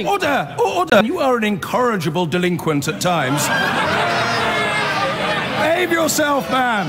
Order! Order! You are an incorrigible delinquent at times. Behave yourself, man!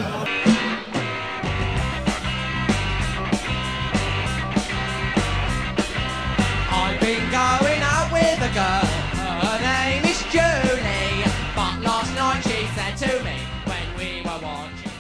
I've been going out with a girl. Her name is Julie. But last night she said to me when we were watching.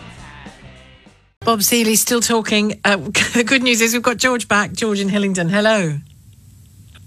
Bob Seely still talking. Uh, the good news is we've got George back, George in Hillingdon. Hello.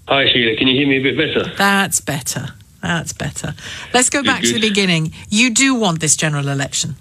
Hi, Shelagh. Can you hear me a bit better? That's better. That's better. Let's go back to the beginning. You do want this general election.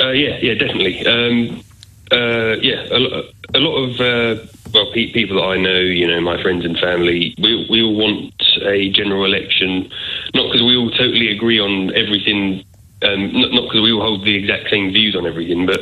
Uh, yeah, yeah, definitely. Um, uh, yeah, a, lo- a lot of uh, well, pe- people that I know, you know, my friends and family, we we all want a general election, not because we all totally agree on everything, um, not not because we all hold the exact same views on everything, but.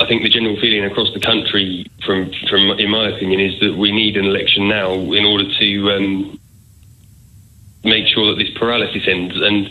I think the general feeling across the country, from from in my opinion, is that we need an election now in order to um, make sure that this paralysis ends. And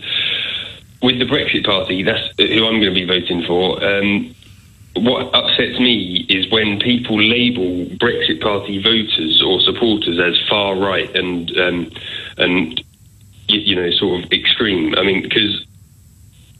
with the Brexit Party, that's who I'm going to be voting for. Um, what upsets me is when people label Brexit Party voters or supporters as far right and um, and you know sort of extreme. I mean, because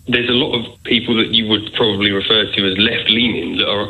there's a lot of people that you would probably refer to as left leaning that are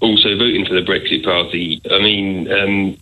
also voting for the Brexit Party. I mean. Um,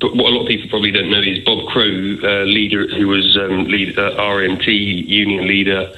but what a lot of people probably don't know is Bob Crow, uh, leader who was um, uh, RMT union leader.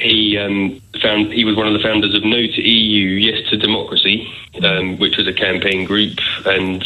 He um, found he was one of the founders of No to EU, Yes to Democracy, um, which was a campaign group. And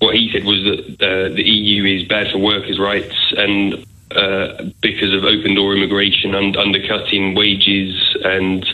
what he said was that uh, the EU is bad for workers' rights and uh, because of open door immigration and undercutting wages. And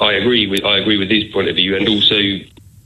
I agree with I agree with his point of view, and also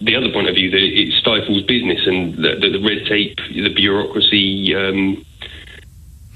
the other point of view that it stifles business and the, the, the red tape, the bureaucracy um,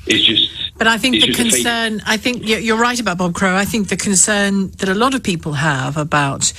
is just. But I think the concern, I think you're you're right about Bob Crow. I think the concern that a lot of people have about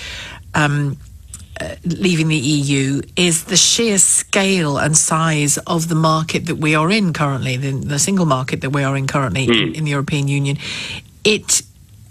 um, uh, leaving the EU is the sheer scale and size of the market that we are in currently, the, the single market that we are in currently in, in the European Union. It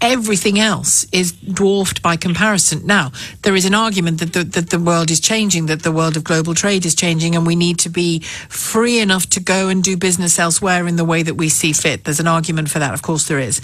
everything else is dwarfed by comparison. Now, there is an argument that the, that the world is changing, that the world of global trade is changing, and we need to be free enough to go and do business elsewhere in the way that we see fit. There's an argument for that, of course, there is.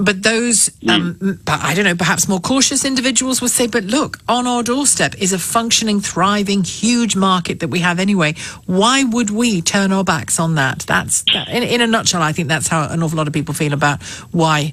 But those, um, but I don't know, perhaps more cautious individuals would say, but look, on our doorstep is a functioning, thriving, huge market that we have anyway. Why would we turn our backs on that? That's, that, in, in a nutshell, I think that's how an awful lot of people feel about why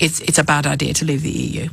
it's, it's a bad idea to leave the EU.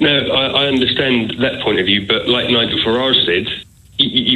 No, I, I understand that point of view, but like Nigel Farage said,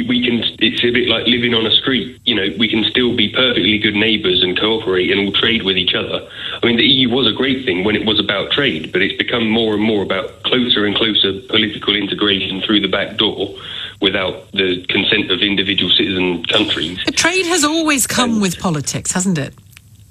we can. It's a bit like living on a street. You know, we can still be perfectly good neighbours and cooperate and all trade with each other. I mean, the EU was a great thing when it was about trade, but it's become more and more about closer and closer political integration through the back door, without the consent of individual citizen countries. But trade has always come with politics, hasn't it?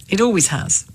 It always has.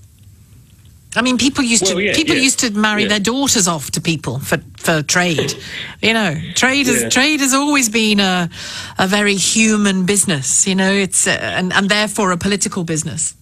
I mean, people used Well, to yeah, people yeah, used to marry yeah. their daughters off to people for, for trade. you know, trade has Yeah. trade has always been a a very human business. You know, it's uh, and and therefore a political business.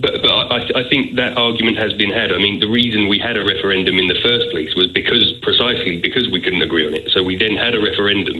But, but I, I think that argument has been had. I mean, the reason we had a referendum in the first place was because precisely because we couldn't agree on it. So we then had a referendum,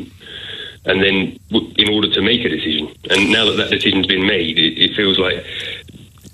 and then in order to make a decision. And now that that decision's been made, it, it feels like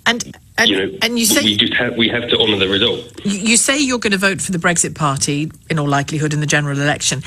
And and you know and you say we just have we have to honour the result. you say you're going to vote for the Brexit Party in all likelihood in the general election.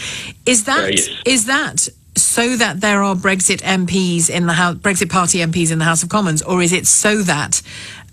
Is that is Uh, yes. that so that there are Brexit MPs in the House, Brexit Party MPs in the House of Commons, or is it so that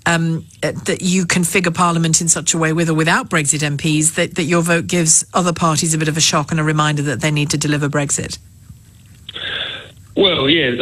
um, that you configure Parliament in such a way, with or without Brexit MPs, that, that your vote gives other parties a bit of a shock and a reminder that they need to deliver Brexit? Well, yeah,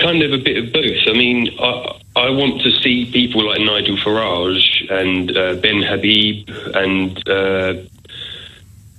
kind of a bit of both. I mean, I, I want to see people like Nigel Farage and uh, Ben Habib and uh,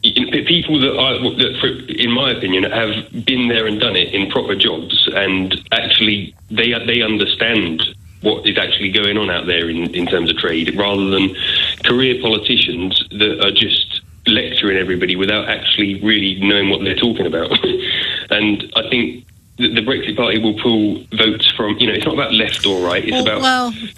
people that, I, that, in my opinion, have been there and done it in proper jobs, and actually they they understand what is actually going on out there in, in terms of trade, rather than career politicians that are just lecturing everybody without actually really knowing what they're talking about. and I think the, Brexit Party will pull votes from. You know, it's not about left or right. It's Well, about well,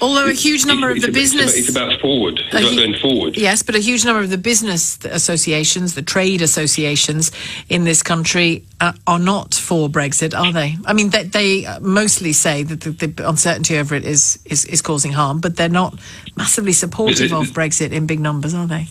although a huge number of the about- business. It's about, it's about forward. It's about hu- going forward. Yes, but a huge number of the business associations, the trade associations in this country uh, are not for Brexit, are they? I mean, they, they mostly say that the, the uncertainty over it is, is, is causing harm, but they're not massively supportive of Brexit in big numbers, are they?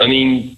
I mean,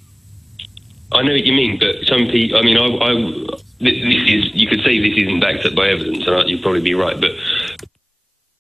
I know what you mean, but some people. I mean, I, I this is you could say this isn't backed up by evidence, and you'd probably be right, but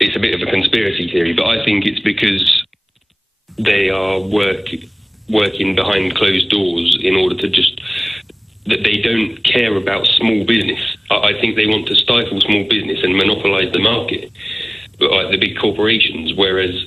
it's a bit of a conspiracy theory. But I think it's because they are work working behind closed doors in order to just that they don't care about small business. I, I think they want to stifle small business and monopolise the market, but like the big corporations. Whereas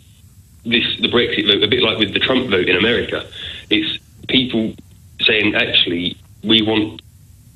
this the Brexit vote, a bit like with the Trump vote in America, it's people saying actually we want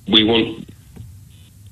we want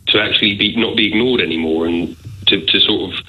to actually be not be ignored anymore and to, to sort of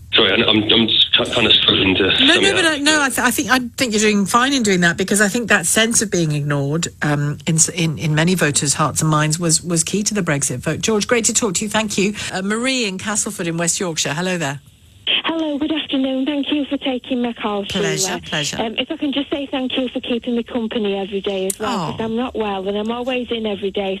sorry I'm I'm, I'm kind of struggling to No, no, but. I, no. I, th- I think I think you're doing fine in doing that because I think that sense of being ignored um, in, in in many voters' hearts and minds was was key to the Brexit vote. George, great to talk to you. Thank you, uh, Marie in Castleford in West Yorkshire. Hello there. Hello, good afternoon. Thank you for taking my call, Pleasure, Shelagh. pleasure. Um, if I can just say thank you for keeping me company every day as well, Oh. because I'm not well and I'm always in every day,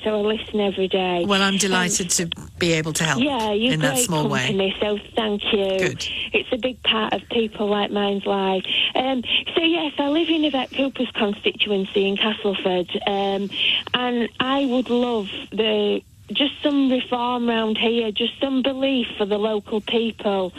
so I listen every day. Well, I'm delighted to be able to help yeah, you're in that great small way. company, so thank you. Good. It's a big part of people like mine's life. Um, so yes, I live in Yvette Cooper's constituency in Castleford, um, and I would love the just some reform round here, just some belief for the local people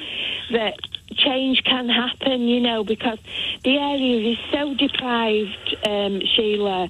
that change can happen, you know, because the area is so deprived, um, Shelagh,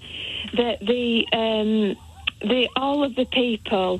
that the um, the all of the people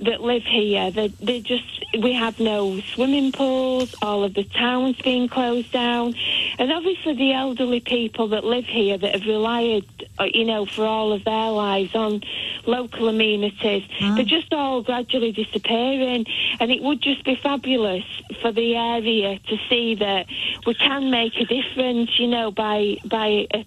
that live here, they, they just we have no swimming pools. All of the towns being closed down, and obviously the elderly people that live here that have relied, you know, for all of their lives on local amenities, they're just all gradually disappearing. And it would just be fabulous for the area to see that we can make a difference, you know, by by a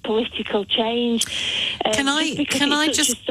political change. Um, Can I- just can I just-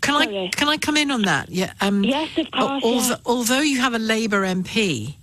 Can I can I come in on that? Yeah. Um, Yes, of course, Although, yeah. although you have a Labour MP,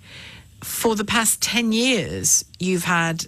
for the past ten years you've had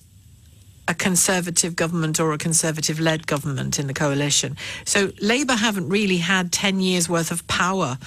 a Conservative government or a Conservative-led government in the coalition. So Labour haven't really had ten years' worth of power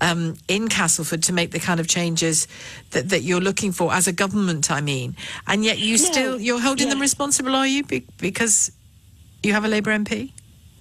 um, in Castleford to make the kind of changes that, that you're looking for as a government. I mean, and yet you still you're holding them responsible, are you? Be- because you have a Labour MP.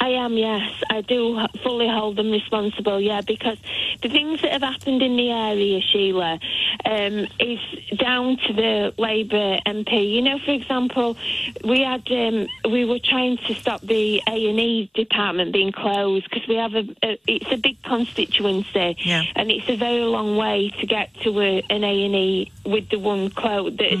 I am, yes. I do fully hold them responsible, yeah, because the things that have happened in the area, Shelagh, um, is down to the Labour MP. You know, for example, we had um, we were trying to stop the A and E department being closed because we have a, a it's a big constituency, Yeah. and it's a very long way to get to a, an A and E with the one clo- that is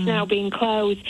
now being closed.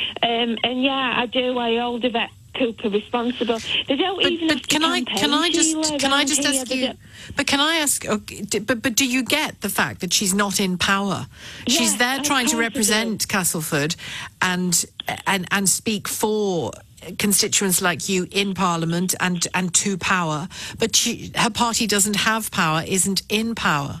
Um, and yeah, I do. I hold a. Cooper responsible. They don't But, even but can I can I just can I just ask you? But can I ask? Oh, okay, but but do you get the fact that she's not in power? she's Yeah, there trying to course I do. represent Castleford and and and speak for constituents like you in Parliament and and to power. But she, her party doesn't have power, isn't in power.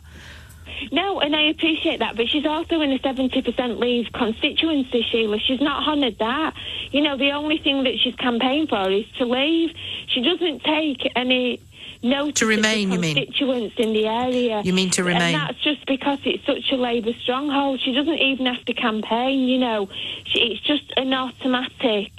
No, and I appreciate that, but she's also in a 70% leave constituency, Shelagh. She's not honoured that. You know, the only thing that she's campaigned for is to leave. She doesn't take any notice To remain, of you mean? constituents in the area. You mean to remain? And that's just because it's such a Labour stronghold. She doesn't even have to campaign, you know. She, it's just an automatic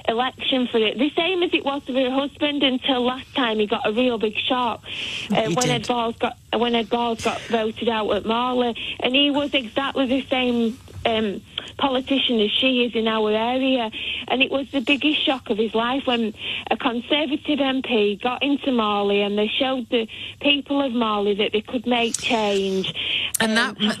election for it. The same as it was for her husband until last time he got a real big shock uh, when did. Ed Balls got when Ed Balls got voted out at Morley, and he was exactly the same um, politician as she is in our area, and it was the biggest shock of his life when a Conservative MP got into Morley and they showed the people of Morley that they could make change. And um, that,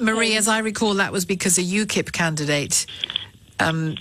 Marie, as I recall, that was because a UKIP candidate. Um,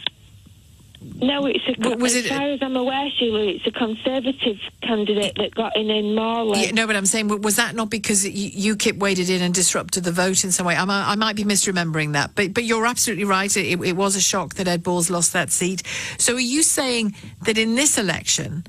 No, it's a, W- was as it- far as I'm aware, Shelagh, it's a Conservative candidate that got in in Morley. Yeah, no, but I'm saying, was that not because UKIP waded in and disrupted the vote in some way? I, mi- I might be misremembering that, but but you're absolutely right. It, it was a shock that Ed Balls lost that seat. So are you saying that in this election,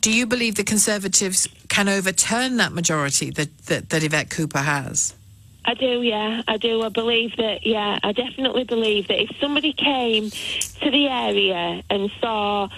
do you believe the Conservatives can overturn that majority that, that, that Yvette Cooper has? I do, yeah, I do. I believe that, yeah, I definitely believe that if somebody came to the area and saw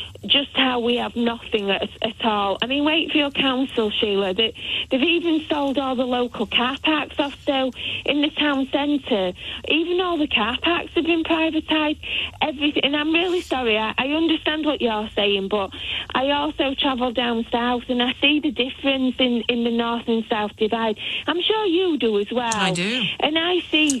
just how we have nothing at, at all. I mean, wait for your Council, Shelagh, they, they've even sold all the local car parks off. So in the town centre, even all the car parks have been privatised. Everything, and I'm really sorry. I, I understand what you're saying, but I also travel down south and I see the difference in, in the north and south divide. I'm sure you do as well. I do. And I see.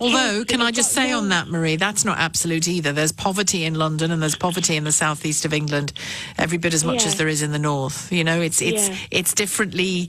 Although, can I just say on that, Marie, that's not absolute either. There's poverty in London and there's poverty in the southeast of England, every bit as much Yeah. as there is in the north. You know, it's it's Yeah. it's differently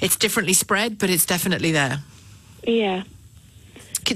it's differently spread, but it's definitely there. Yeah.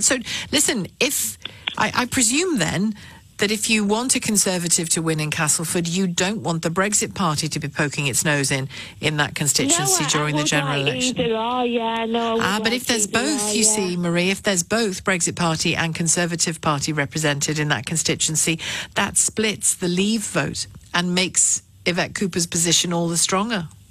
So, listen, if I, I presume then that if you want a Conservative to win in Castleford, you don't want the Brexit Party to be poking its nose in in that constituency no, during the general like election. Either or, yeah, no. Ah, but like if there's both, or, you yeah. see, Marie, if there's both Brexit Party and Conservative Party represented in that constituency, that splits the Leave vote and makes Yvette Cooper's position all the stronger.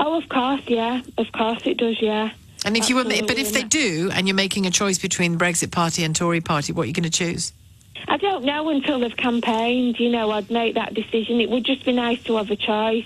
Oh, of course, yeah. Of course it does, yeah. And if you were, but if they do, and you're making a choice between Brexit Party and Tory Party, what are you going to choose? I don't know until they've campaigned, you know, I'd make that decision. It would just be nice to have a choice,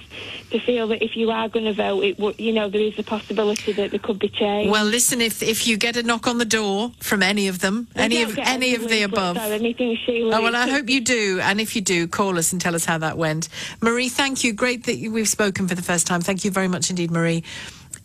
to feel that if you are going to vote, it would, you know, there is a possibility that there could be change. Well, listen, if if you get a knock on the door from any of them, We any of any of the above. Anything, Shelagh. Oh, well, I hope you do. And if you do, call us and tell us how that went. Marie, thank you. Great that you, we've spoken for the first time. Thank you very much indeed, Marie.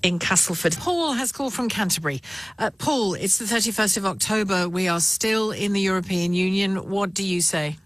In Castleford. Paul has called from Canterbury. Uh, Paul, it's the 31st of October. We are still in the European Union. What do you say?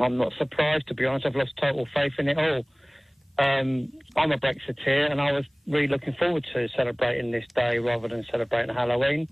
I'm not surprised, to be honest. I've lost total faith in it all. Um, I'm a Brexiteer, and I was really looking forward to celebrating this day rather than celebrating Halloween.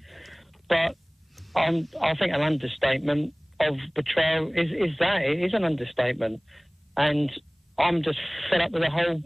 But um, I think an understatement of betrayal is, is that. It is an understatement. And I'm just fed up with the whole,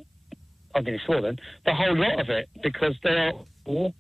I'm going to then, the whole lot of it, because they're all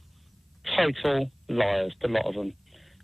total liars, the lot of them.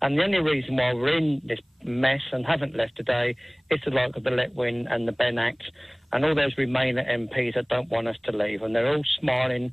And the only reason why we're in this mess and haven't left today is the like of the Letwin and the Benn Act and all those Remainer MPs that don't want us to leave. And they're all smiling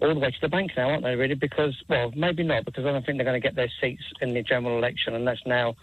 all the way to the bank now, aren't they, really? Because, well, maybe not, because I don't think they're going to get their seats in the general election. And that's now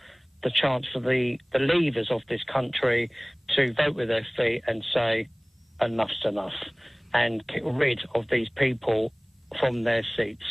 the chance for the, the leaders of this country to vote with their feet and say, enough's enough, and get rid of these people from their seats,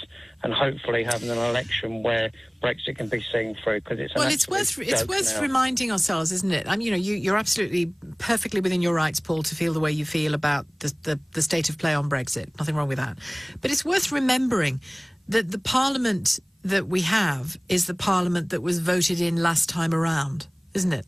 and hopefully having an election where Brexit can be seen through. Because it's Well, it's worth it's worth now. reminding ourselves, isn't it? And you know, you, you're absolutely perfectly within your rights, Paul, to feel the way you feel about the, the the state of play on Brexit. Nothing wrong with that. But it's worth remembering that the Parliament that we have is the Parliament that was voted in last time around, isn't it?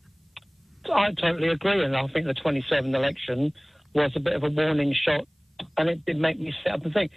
I totally agree, and I think the 27 election was a bit of a warning shot, and it did make me sit up and think.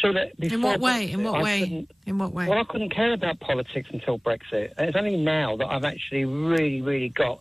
Should it before In what way? In what I way? In what way? Well, I couldn't care about politics until Brexit. And it's only now that I've actually really, really got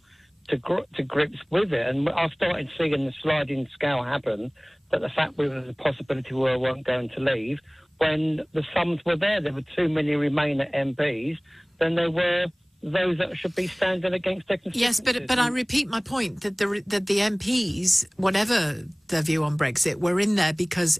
to, gr- to grips with it. And I've started seeing the sliding scale happen that the fact we were the possibility we weren't going to leave when the sums were there. There were too many Remainer MPs than there were those that should be standing against their Yes, but but I repeat my point that the that the MPs, whatever their view on Brexit, were in there because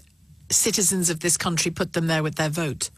citizens of this country put them there with their vote.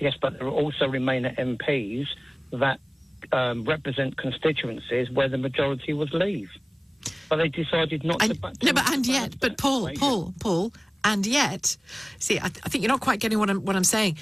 Yes, but there are also Remainer MPs that um, represent constituencies where the majority was Leave. But they decided not And, to. back- no, but and yet, but Paul. Paul, Paul, and yet, see, I, th- I think you're not quite getting what I'm what I'm saying.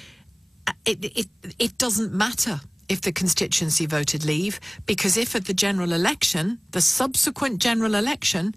Uh, It it it doesn't matter if the constituency voted leave because if at the general election, the subsequent general election,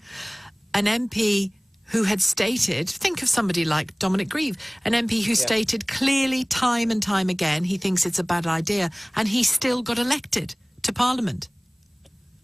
an MP who had stated, think of somebody like Dominic Grieve, an MP who stated clearly time and time again he thinks it's a bad idea, and he still got elected to Parliament.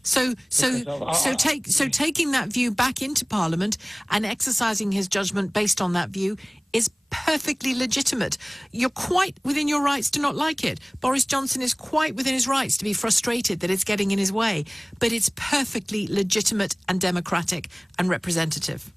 So, so, so take so taking that view back into Parliament and exercising his judgment based on that view is perfectly legitimate. You're quite within your rights to not like it. Boris Johnson is quite within his rights to be frustrated that it's getting in his way, but it's perfectly legitimate and democratic and representative.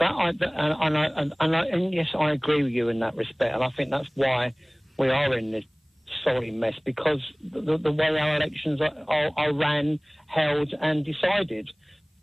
That I, and, I, and, and, I, and yes, I agree with you in that respect, and I think that's why we are in this sorry mess because the, the way our elections are, are, are ran, held, and decided,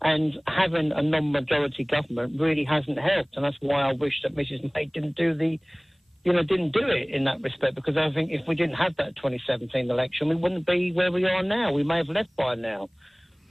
and having a non-majority government really hasn't helped, and that's why I wish that Mrs May didn't do the you know, didn't do it in that respect because I think if we didn't have that 2017 election, we wouldn't be where we are now. We may have left by now.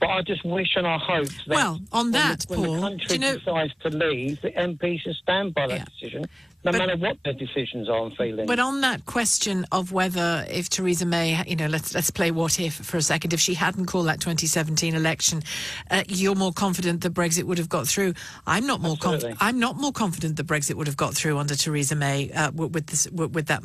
But I just wish and I hope that Well, on when that, the, when Paul, the country you know- decides to leave, the MP should stand by that Yeah. decision, no But- matter what their decisions are and feelings. But on that question of whether, if Theresa May, you know, let's let's play what if for a second. If she hadn't called that 2017 election, uh, you're more confident that Brexit would have got through. I'm not more confident. I'm not more confident that Brexit would have got through under Theresa May uh, with with, this, with with that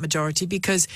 majority because.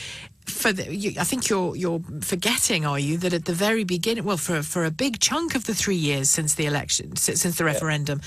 For the, you, I think you're you're forgetting, are you, that at the very beginning, well, for for a big chunk of the three years since the election, si- since the referendum,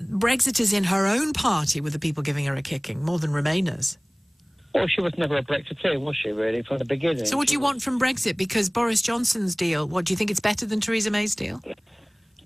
Brexit is in her own party with the people giving her a kicking more than Remainers. well, she was never a Brexiteer, was she, really, from the beginning? So, what do you want from Brexit? Because Boris Johnson's deal, what do you think it's better than Theresa May's deal? Do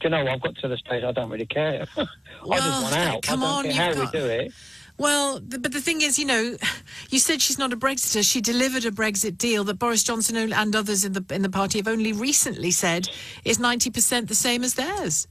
you know, I've got to the stage I don't really care. I just want out. come I don't on, care how got- we do it. Well, but the thing is, you know, you said she's not a Brexiter. She delivered a Brexit deal that Boris Johnson and others in the in the party have only recently said is ninety percent the same as theirs.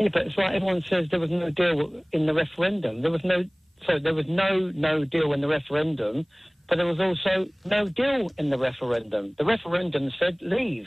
Yeah, but it's like everyone says there was no deal in the referendum. There was no, so there was no no deal in the referendum, but there was also no deal in the referendum. The referendum said leave,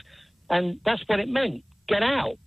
and that's what it meant: get out,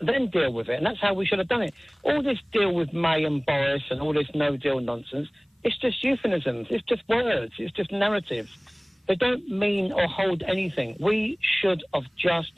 then deal with it, and that's how we should have done it. All this deal with May and Boris and all this no deal nonsense, it's just euphemisms. It's just words. It's just narratives. They don't mean or hold anything. We should have just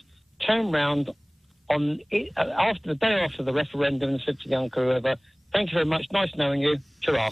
turned round on uh, after the day after the referendum and said to uncle whoever, "Thank you very much, nice knowing you, ta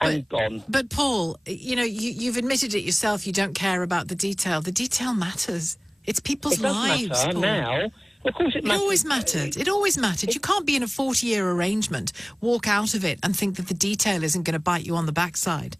and gone." But Paul, you know, you, you've admitted it yourself. You don't care about the detail. The detail matters. It's people's It lives. matter Paul. now. Of course, it, It always mattered. It always mattered. You can't be in a 40 year arrangement, walk out of it, and think that the detail isn't going to bite you on the backside.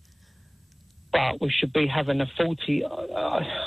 but we should be having a 40. Uh,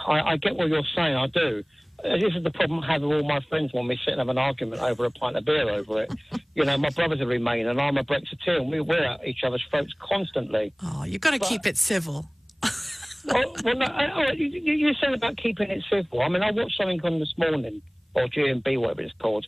I, I get what you're saying, I do. Uh, this is the problem I have with all my friends when we sit and have an argument over a pint of beer over it. you know, my brother's a Remainer and I'm a Brexiteer, and we, we're at each other's throats constantly. Oh, you've got to keep it civil. oh, well, no, uh, oh, you, you- you're about keeping it civil. I mean, I watched something on this morning, or GMB, whatever it's called,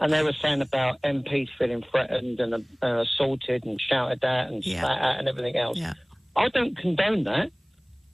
and they were saying about MPs feeling threatened and uh, assaulted and shouted at and Yeah. spat at and everything else. Yeah. I don't condone that,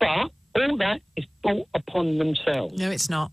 but all that is brought upon themselves. No, it's not.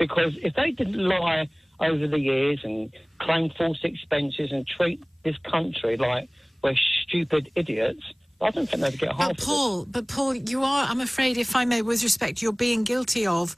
Because if they didn't lie over the years and claim false expenses and treat this country like we're stupid idiots, I don't think they'd get half But of it. Paul, but Paul, you are, I'm afraid, if I may, with respect, you're being guilty of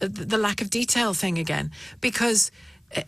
the, the lack of detail thing again. Because,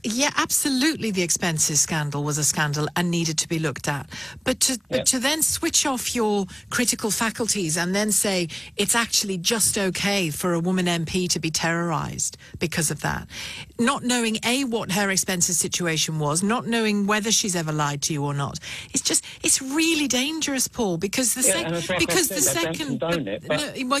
yeah, absolutely the expenses scandal was a scandal and needed to be looked at. But to, Yeah. but to then switch off your critical faculties and then say it's actually just okay for a woman MP to be terrorised because of that, not knowing A, what her expenses situation was, not knowing whether she's ever lied to you or not, it's just, it's really dangerous, Paul, because the, Yeah, sec- and that's like I because the second. it, but- no, well,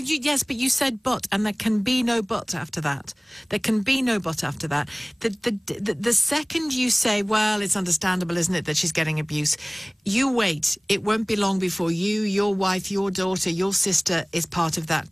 you, yes, but you said but, and there can be no but after that. There can be no but after that. The, the, the, the second you say, well, it's understandable, isn't it, that she's getting abuse, you wait. It won't be long before you, your wife, your daughter, your sister is part of that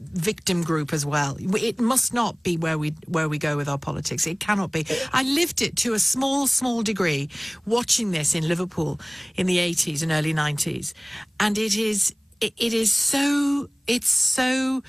victim group as well. It must not be where we where we go with our politics. It cannot be. I lived it to a small small degree watching this in Liverpool in the 80s and early 90s. And it is it, it is so it's so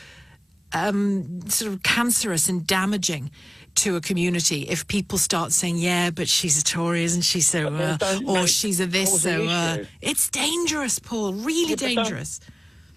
um, sort of cancerous and damaging to a community if people start saying, "Yeah, but she's a Tory, isn't she?" So, uh, or she's a this, so uh, it's dangerous, Paul. Really Yeah, but don't- dangerous.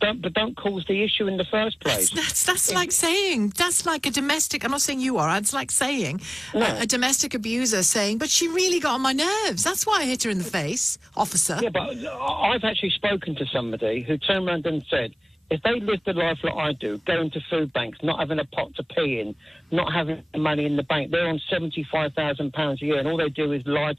Don't, but don't cause the issue in the first place. That's that's like saying that's like a domestic. I'm not saying you are. It's like saying a, a domestic abuser saying, "But she really got on my nerves. That's why I hit her in the face, officer." Yeah, but I- I've actually spoken to somebody who turned around and said, if they lived the life like I do, going to food banks, not having a pot to pee in, not having money in the bank, they're on £75,000 a year and all they do is lie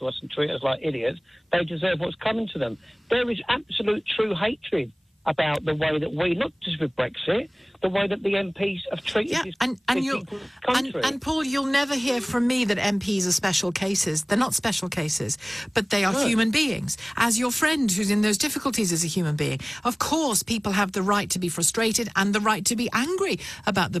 to us and treat us like idiots, they deserve what's coming to them. There is absolute true hatred about the way that we, not just with Brexit, the way that the MPs have treated Yeah, this, and and this you equal and, and Paul, you'll never hear from me that MPs are special cases. They're not special cases, but they are human beings. As your friend who's in those difficulties is a human being. Of course, people have the right to be frustrated and the right to be angry about the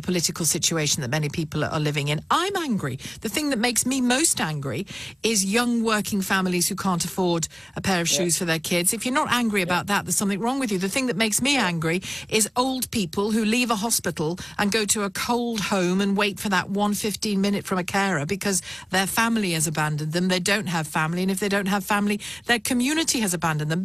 political situation that many people are living in. I'm angry. The thing that makes me most angry is young working families who can't afford a pair of shoes for their kids. If you're not angry about that, there's something wrong with you. The thing that makes me angry is old people who leave a hospital and go to a cold home and wait for that one 15 minute from a carer because their family has abandoned them. They don't have family. And if they don't have family, their community has abandoned them.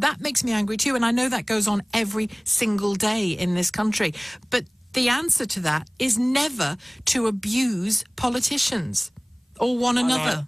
That makes me angry too. And I know that goes on every single day in this country. But the answer to that is never to abuse politicians or one another.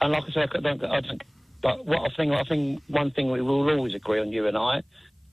And like I said, I don't, I don't. But what I think, I think one thing we will always agree on, you and I,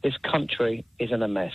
this country is in a mess.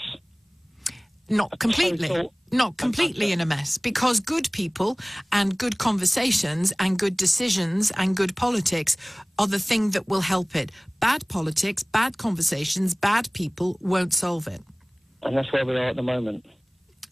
Not completely. Not completely in a mess because good people and good conversations and good decisions and good politics are the thing that will help it. Bad politics, bad conversations, bad people won't solve it. And that's where we are at the moment.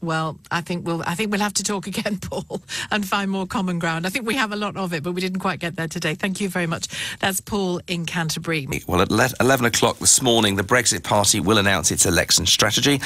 Well, I think we'll I think we'll have to talk again, Paul, and find more common ground. I think we have a lot of it, but we didn't quite get there today. Thank you very much. That's Paul in Canterbury. Well, at 11 o'clock this morning, the Brexit Party will announce its election strategy.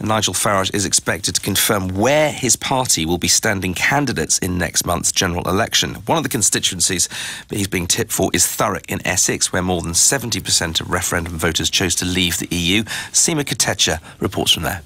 Nigel Farage is expected to confirm where his party will be standing candidates in next month's general election. One of the constituencies that he's being tipped for is Thurrock in Essex, where more than 70% of referendum voters chose to leave the EU. Seema Kotecha reports from there.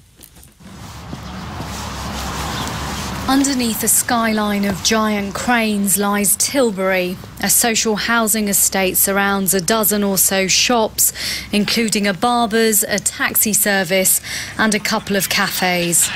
Underneath a skyline of giant cranes lies Tilbury. A social housing estate surrounds a dozen or so shops, including a barber's, a taxi service, and a couple of cafes.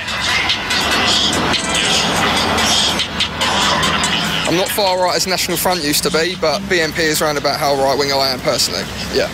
I'm not far right as National Front used to be, but BNP is round about how right wing I am personally. Yeah.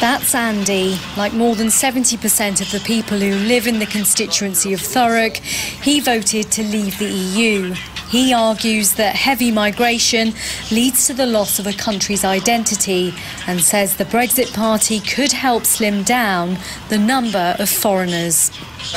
That's Andy. Like more than 70% of the people who live in the constituency of Thurrock, he voted to leave the EU. He argues that heavy migration leads to the loss of a country's identity and says the Brexit Party could help slim down the number of foreigners.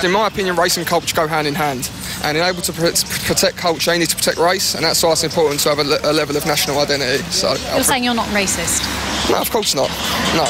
In my opinion, race and culture go hand in hand. And in able to protect culture, you need to protect race, and that's why it's important to have a, le- a level of national identity. So, You're saying you're not racist? no, of course not. No.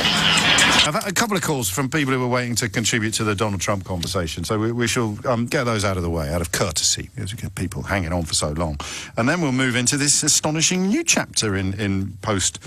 I've had a couple of calls from people who were waiting to contribute to the Donald Trump conversation, so we, we shall um, get those out of the way, out of courtesy, because we get people hanging on for so long. And then we'll move into this astonishing new chapter in, in post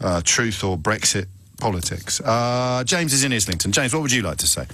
uh, truth or Brexit politics. Uh, James is in Islington. James, what would you like to say?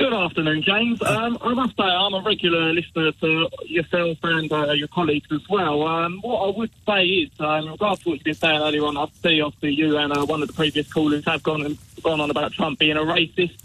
Good afternoon, James. Um, I must say I'm a regular listener to yourself and uh, your colleagues as well. Um, what I would say is, um, in regards to what you've been saying earlier on, I see obviously you and uh, one of the previous callers have gone and gone on about Trump being a racist.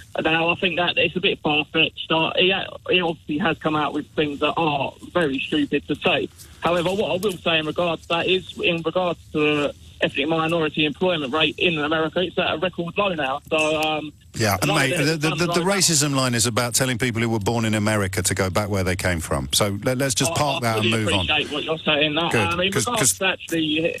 Now I think that it's a bit far fetched. Uh, he, he obviously has come out with things that are very stupid to say. However, what I will say in regards to that is, in regards to ethnic minority employment rate in America, it's at a record low now. So. Um, Yeah, and mate, the, the, the, the racism line is about telling people who were born in America to go back where they came from. So let, us just park I that and move on. appreciate what you're saying. That, Good, um, 'cause- regards 'cause- to actually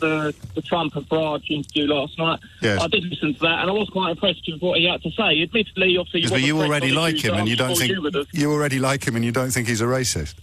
the, the Trump and Farage interview last night, Yes. I did listen to that, and I was quite impressed with what he had to say. Admittedly, obviously, but you already like him, and you don't think you you already like him, and you don't think he's a racist.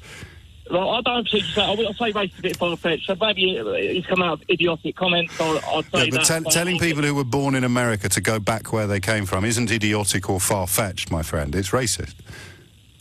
Well, I don't think so. I would say race is a bit far fetched. So maybe he's come out with idiotic comments. Or I'd say Yeah, but that. but telling people who were born in America to go back where they came from isn't idiotic or far fetched, my friend. It's racist.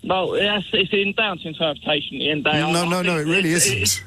No, it's, it's in down to interpretation at the end day. I- No, no, no, it really it's- isn't. it's-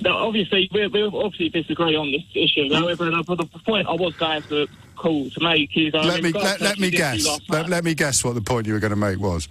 No, obviously, we we obviously disagree on this issue. However, the, the point I was going to call to make is um, Let me let, let me guess. Let, let me guess what the point you were going to make was.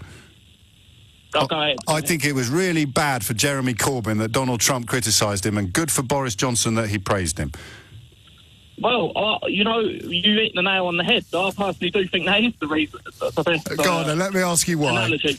Ahead. I think it was really bad for Jeremy Corbyn that Donald Trump criticised him, and good for Boris Johnson that he praised him. Well, uh, you know, you hit the nail on the head. I personally do think that is the reason. The best, Go on, then, let me ask you why. Analogy.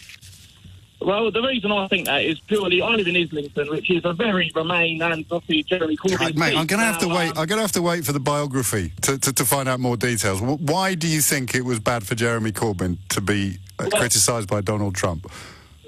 Well, the reason I think that is purely I live in Islington, which is a very Remain and obviously Jeremy Corbyn. Right, mate, I'm going to have to wait. um, I'm going to have to wait for the biography to, to, to find out more details. Why do you think it was bad for Jeremy Corbyn to be uh, Well- criticised by Donald Trump?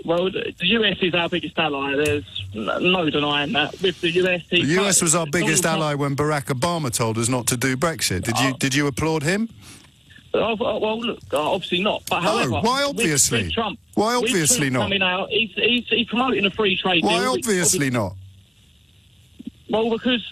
Well, the US is our biggest ally. There's no denying that. With the US, The US was our biggest ally when Barack Obama told us not to do Brexit. Did you Oh. did you applaud him? Uh, well, look, uh, obviously not. But however, Oh, why obviously? with Trump, Why obviously Trump not? Coming out, he's, he's, he's promoting a free trade Why deal. obviously not? Well, because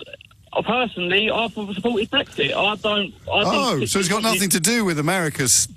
uh, personally, I've supported Brexit. I don't. I Oh, so it's got nothing to do with America's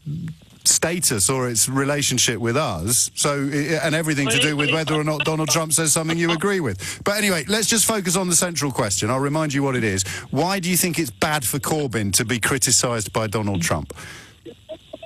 status or its relationship with us. So and everything to do with whether or not Donald Trump says something you agree with. But anyway, let's just focus on the central question. I'll remind you what it is. Why do you think it's bad for Corbyn to be criticised by Donald Trump?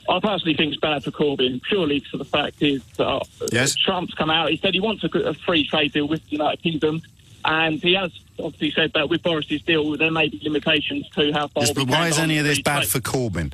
I personally think it's bad for Corbyn, purely for the fact is that uh, Yes. Trump's come out. He said he wants a, a free trade deal with the United Kingdom, and he has obviously said that with Boris's deal, there may be limitations to how far. Yes, but why is any of this bad trade. for Corbyn?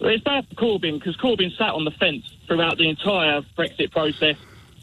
Well, It's bad for Corbyn because Corbyn sat on the fence throughout the entire Brexit process,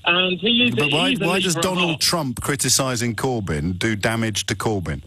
and he is. But why, he is a why does Donald. Trump criticising Corbyn do damage to Corbyn?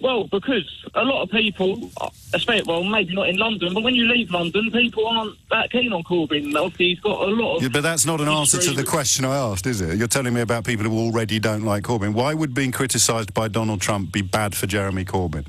Well, because a lot of people, especially well, maybe not in London, but when you leave London, people aren't that keen on Corbyn. Obviously, he's got a lot of. Yeah, but that's not an answer to the question I asked, is it? You're telling me about people who already don't like Corbyn. Why would being criticised by Donald Trump be bad for Jeremy Corbyn?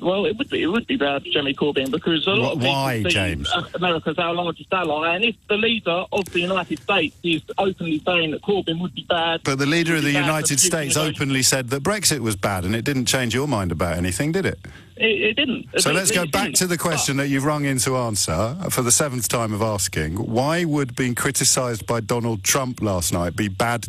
Well, it would be it would be bad for Jeremy Corbyn because a lot of people why, see James? America's our largest ally, and if the leader of the United States is openly saying that Corbyn would be bad, But the leader of the be bad for United States openly said that Brexit was bad, and it didn't change your mind about anything, did it? It, it didn't. So It- let's it go didn't. back to the question that you've rung in to answer for the seventh time of asking. Why would being criticised by Donald Trump last night be bad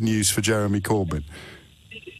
news for Jeremy Corbyn?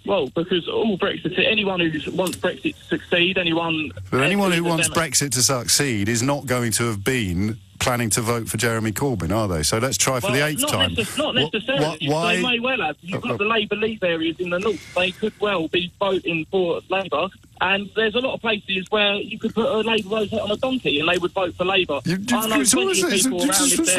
Well, because all Brexit, anyone who wants Brexit to succeed, anyone. But anyone who wants Brexit to succeed is not going to have been planning to vote for Jeremy Corbyn, are they? So let's try for the eighth not time. necess- not necessarily. wh- why? They may well have. You've got the Labour leave areas in the north. They could well be voting for Labour. And there's a lot of places where you could put a Labour vote on a donkey and they would vote for Labour. I know It's plenty almost, of it's, it's just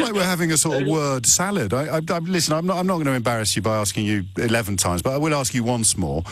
like we're having a sort of word salad. I, I, I, listen, I'm not, I'm not going to embarrass you by asking you 11 times, but I will ask you once more.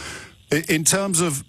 I- In terms of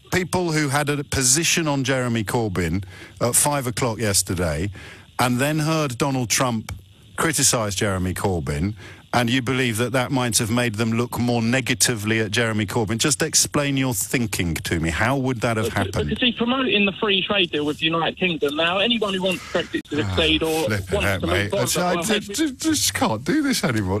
people who had a position on Jeremy Corbyn at five o'clock yesterday and then heard Donald Trump criticise Jeremy Corbyn, and you believe that that might have made them look more negatively at Jeremy Corbyn, just explain your thinking to me. How would that have happened? Because he's promoting the free trade deal with the United Kingdom. Now, anyone who wants Brexit to succeed ah, or wants to mate. move That's- I well, just, just- just can't do this anymore.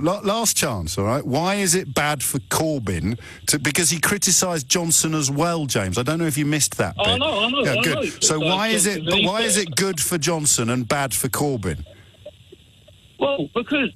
Last chance, all right? Why is it bad for Corbyn? To, because he criticised Johnson as well, James. I don't know if you missed that oh, bit. Oh, no, I know, Yeah, I good. know so uh, why is it? But why is it good for Johnson and bad for Corbyn? Well, because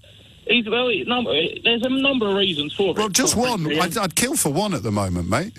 well, number, there's a number of reasons for it. Well, just one. I'd, I'd kill for one at the moment, mate.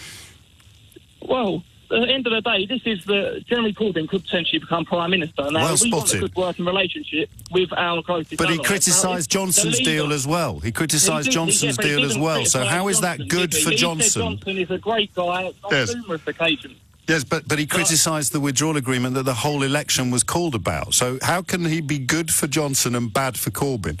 Well, at the end of the day, this is the Jeremy Corbyn could potentially become prime minister. Now, Well we want a good working relationship with our closest. But he criticised Johnson's deal as well. He criticised Johnson's yeah, he deal as well. So how is that good he? for He Johnson? Johnson is a great guy on Yes. numerous occasions. Yes, but, but he criticised the withdrawal agreement that the whole election was called about. So how can he be good for Johnson and bad for Corbyn?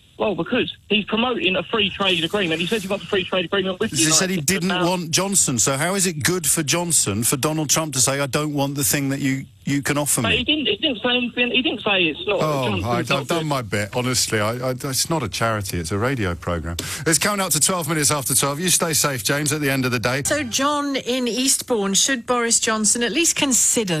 Well, because he's promoting a free trade agreement. He says he wants a free trade agreement with the He said he didn't Now- want Johnson. So how is it good for Johnson for Donald Trump to say, "I don't want the thing that you, you can offer But he me"? didn't. He didn't say anything. He didn't say it's not. Oh, I, not I've done good. my bit. Honestly, I, I, it's not a charity; it's a radio program. It's coming up to twelve minutes after twelve. You stay safe, James. At the end of the day. So, John in Eastbourne, should Boris Johnson at least consider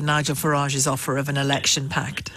Nigel Farage's offer of an election pact?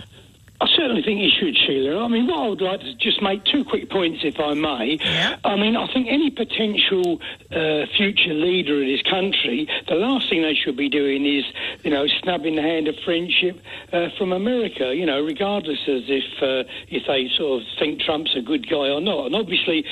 I certainly think he should, Shelagh. I mean, what I would like to just make two quick points, if I may. Yeah. I mean, I think any potential uh, future leader of this country, the last thing they should be doing is, you know, snubbing the hand of friendship uh, from America. You know, regardless as if uh, if they sort of think Trump's a good guy or not. And obviously.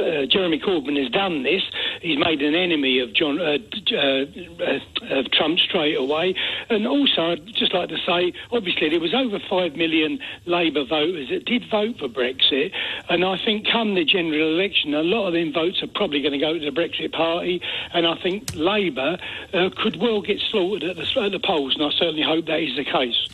Uh, Jeremy Corbyn has done this. He's made an enemy of John uh, uh, uh, Trump straight away. And also, I'd just like to say, obviously, there was over five million Labour voters that did vote for Brexit, and I think come the general election, a lot of them votes are probably going to go to the Brexit Party, and I think Labour uh, could well get slaughtered at the, at the polls, and I certainly hope that is the case.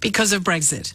Because of Brexit?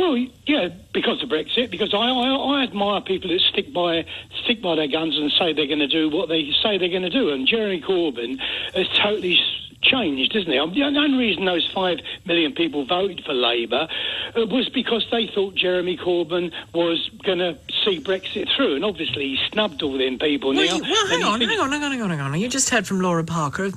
Well, yeah, because of Brexit. Because I, I, I admire people that stick by stick by their guns and say they're going to do what they say they're going to do. And Jeremy Corbyn has totally changed, isn't he? Um, The only reason those five million people voted for Labour uh, was because they thought Jeremy Corbyn was going to see Brexit through, and obviously he snubbed all them people Well, now. you, well hang on, hang on, hang on, hang on, hang on. You just heard from Laura Parker of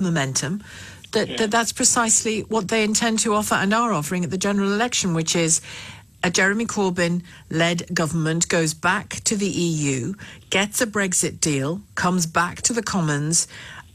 Momentum that, that that's precisely what they intend to offer and are offering at the general election, which is a Jeremy Corbyn led government goes back to the EU, gets a Brexit deal, comes back to the Commons,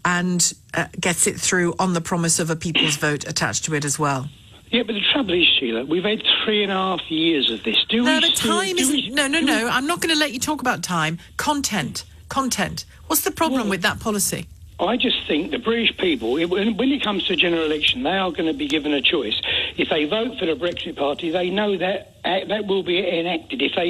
and uh, gets it through on the promise of a people's vote attached to it as well. Yeah, but the trouble is, Shelagh, we've had three and a half years of this. Do no, we the still- time is we- no, no, do we- no. I'm not going to let you talk about time. Content, content. What's the problem with that policy? I just think the British people, it- when it comes to a general election, they are going to be given a choice. If they vote for the Brexit Party, they know that uh, that will be enacted. If they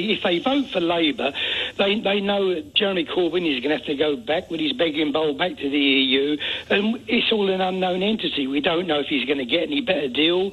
if they vote for Labour, they they know that Jeremy Corbyn is going to have to go back with his begging bowl back to the EU, and it's all an unknown entity. We don't know if he's going to get any better deal.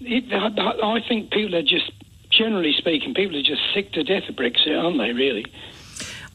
It, I, I think people are just, generally speaking, people are just sick to death of Brexit, aren't they? Really.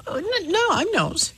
No, no, I'm not.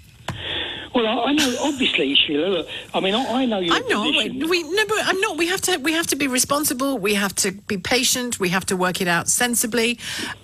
Well, I, I know, obviously, Shelagh. Look, I mean, I, I know your I'm not. position. We no, but I'm not. We have to. We have to be responsible. We have to be patient. We have to work it out sensibly,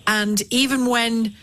and even when.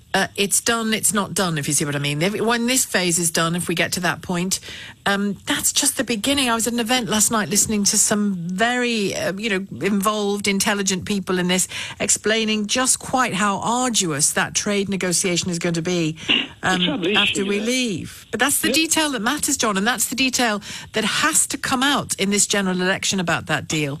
Uh, it's done, it's not done, if you see what I mean. When this phase is done, if we get to that point, um, that's just the beginning. I was at an event last night listening to some very, uh, you know, involved, intelligent people in this, explaining just quite how arduous that trade negotiation is going to be um, after we leave. But that's the detail that matters, John, and that's the detail that has to come out in this general election about that deal.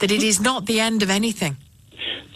That it is not the end of anything.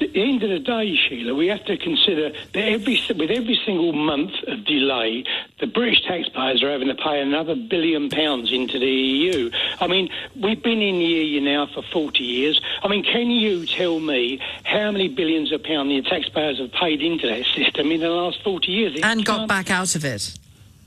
At the end of the day, Shelagh, we have to consider that every with every single month of delay, the British taxpayers are having to pay another billion pounds into the EU. I mean, we've been in the EU now for 40 years. I mean, can you tell me how many billions of pounds the taxpayers have paid into that system in the last 40 years? And got back out of it.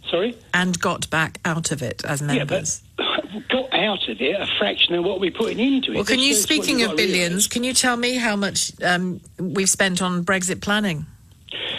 Sorry? And got back out of it as members. Got out of it a fraction of what we're putting into it. well, can you, That's- speaking of got to realise. billions, can you tell me how much um, we've spent on Brexit planning?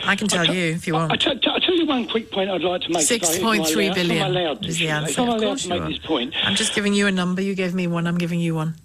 I can tell you if you want. I tell, I tell you one quick point I'd like to make. Six point three billion I'm point allowed- if I'm billion allowed to, is the answer. I'm allowed to make are. this point. I'm just giving you a number. You gave me one. I'm giving you one.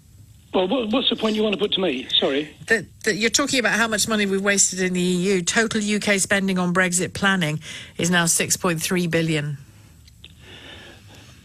Well, what's the point you want to put to me? Sorry. That, that you're talking about how much money we've wasted in the EU. Total UK spending on Brexit planning is now 6.3 billion.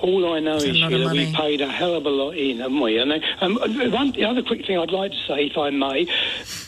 All I know It's is of we paid a hell of a lot in, haven't we? And they, um, one, the other quick thing I'd like to say, if I may,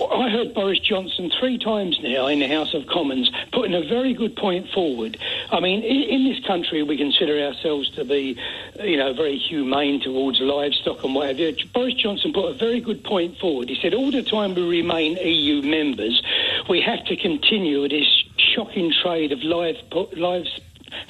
I heard Boris Johnson three times now in the House of Commons putting a very good point forward. I mean, in, in this country, we consider ourselves to be, you know, very humane towards livestock and whatever. Boris Johnson put a very good point forward. He said, all the time we remain EU members, we have to continue this shocking trade of live, lives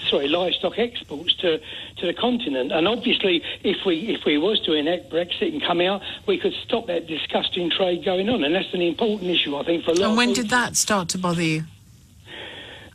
sorry, livestock exports to, to the continent. And obviously, if we if we was to enact Brexit and come out, we could stop that disgusting trade going on, and that's an important issue, I think, for a lot. And when did that start to bother you?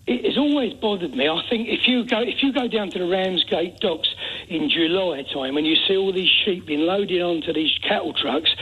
It has always bothered me. I think if you go if you go down to the Ramsgate docks in July time, when you see all these sheep being loaded onto these cattle trucks,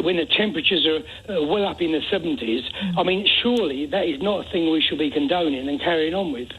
when the temperatures are well up in the 70s, mm. I mean, surely that is not a thing we should be condoning and carrying on with.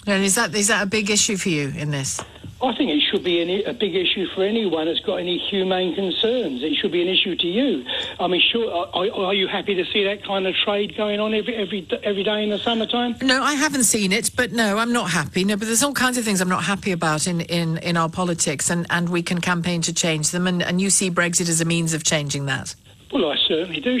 And is that is that a big issue for you in this? I think it should be an, a big issue for anyone that's got any humane concerns. It should be an issue to you. I mean, sure, are, are you happy to see that kind of trade going on every every every day in the summertime? No, I haven't seen it, but no, I'm not happy. No, but there's all kinds of things I'm not happy about in, in, in our politics, and, and we can campaign to change them. And, and you see Brexit as a means of changing that. Well, I certainly do,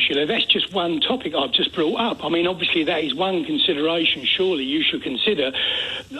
Shelagh. That's just one topic I've just brought up. I mean, obviously that is one consideration. Surely you should consider.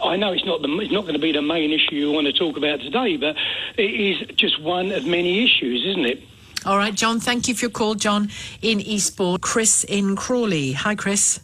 I know it's not the it's not going to be the main issue you want to talk about today, but it is just one of many issues, isn't it? All right, John, thank you for your call. John in Eastbourne, Chris in Crawley. Hi, Chris.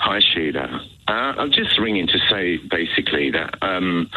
Hi, Shelagh. Uh, I'm just ringing to say basically that um,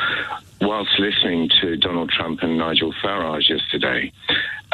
whilst listening to Donald Trump and Nigel Farage yesterday,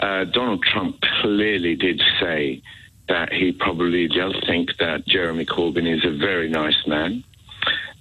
uh, Donald Trump clearly did say that he probably does think that Jeremy Corbyn is a very nice man,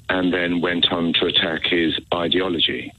and then went on to attack his ideology.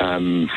Um,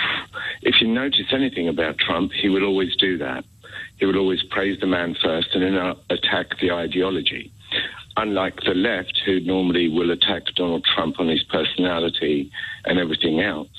if you notice anything about Trump, he would always do that. He would always praise the man first and then uh, attack the ideology. Unlike the left, who normally will attack Donald Trump on his personality and everything else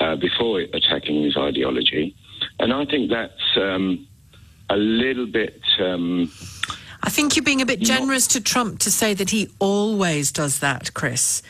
uh, before attacking his ideology. And I think that's um, a little bit. Um, I think you're being a bit generous to Trump to say that he always does that, Chris.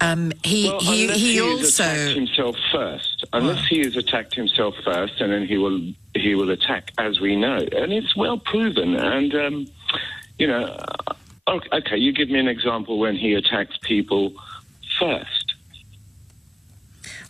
Um, he well, he unless he also attacked himself first. unless he has attacked himself first, and then he will he will attack, as we know, and it's well proven. And um, you know, okay, okay, you give me an example when he attacks people first.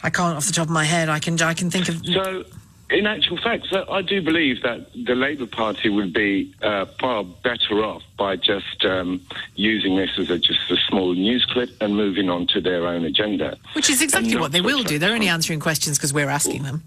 I can't off the top of my head. I can I can think of. So, in actual fact, so I do believe that the Labour Party would be uh, far better off by just um, using this as a, just a small news clip and moving on to their own agenda. Which is exactly what they will do. They're only answering questions because we're asking them.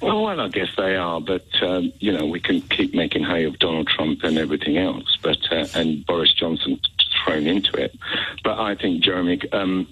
Well, I guess they are, but um, you know we can keep making hay of Donald Trump and everything else, but uh, and Boris Johnson thrown into it. But I think Jeremy um,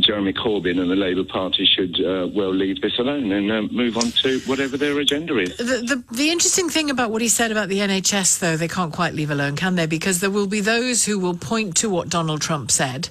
Jeremy Corbyn and the Labour Party should uh, well leave this alone and uh, move on to whatever their agenda is. The, the the interesting thing about what he said about the NHS, though, they can't quite leave alone, can they? Because there will be those who will point to what Donald Trump said.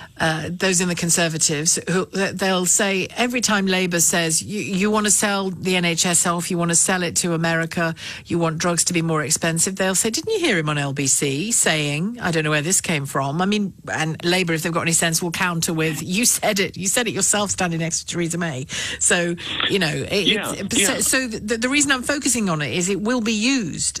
Uh, those in the Conservatives, who they'll say every time Labour says you, you want to sell the NHS off, you want to sell it to America, you want drugs to be more expensive, they'll say, didn't you hear him on LBC saying, I don't know where this came from. I mean, and Labour, if they've got any sense, will counter with, you said it, you said it yourself, standing next to Theresa May. So you know, it, Yeah, it's, yeah. so, so the, the reason I'm focusing on it is it will be used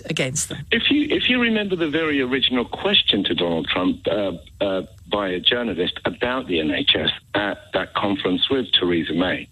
against them. If you if you remember the very original question to Donald Trump uh, uh, by a journalist about the NHS at that conference with Theresa May,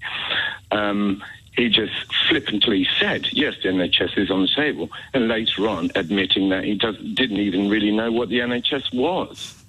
um, he just flippantly said, "Yes, the NHS is on the table," and later on admitting that he does, didn't even really know what the NHS was.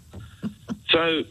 So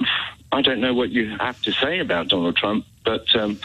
I don't know what you have to say about Donald Trump, but. Um,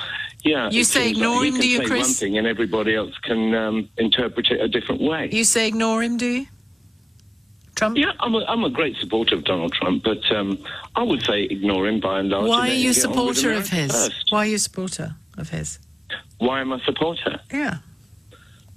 yeah, You say like ignore he him, do you, say Chris? One thing, and everybody else can um, interpret it a different way. You say ignore him, do you? Trump? Yeah, I'm a, I'm a great supporter of Donald Trump, but um, I would say ignore him by and large. Why are you a get on with supporter of his? first. Why are you a supporter of his? Why am I a supporter? Yeah.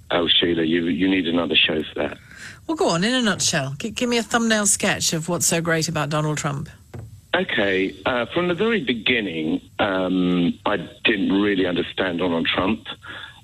Oh, Shelagh, you you need another show for that. Well, go on, in a nutshell. G- give me a thumbnail sketch of what's so great about Donald Trump. Okay, uh, from the very beginning, um, I didn't really understand Donald Trump.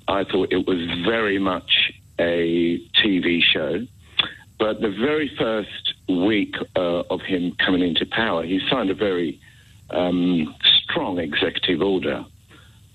I thought it was very much a TV show. But the very first week uh, of him coming into power, he signed a very um, strong executive order.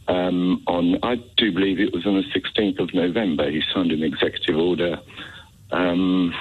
Um, on, I do believe it was on the 16th of November, he signed an executive order um,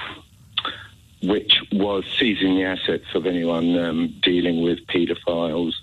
which was seizing the assets of anyone um, dealing with paedophiles,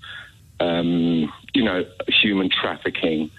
um, you know, human trafficking,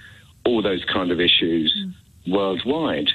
all those kind of issues worldwide.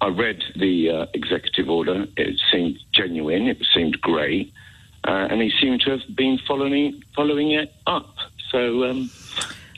I read the uh, executive order. It seemed genuine. It seemed great, uh, and he seemed to have been following following it up. So, um,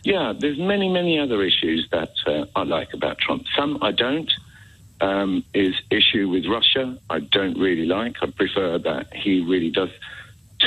yeah, there's many many other issues that uh, I like about Trump. Some I don't. Um, his issue with Russia, I don't really like. I prefer that he really does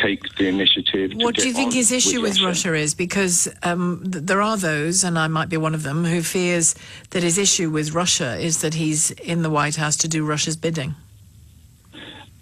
take the initiative. to What do you think his issue with Russia. Russia is? Because um, th- there are those, and I might be one of them, who fears that his issue with Russia is that he's in the White House to do Russia's bidding.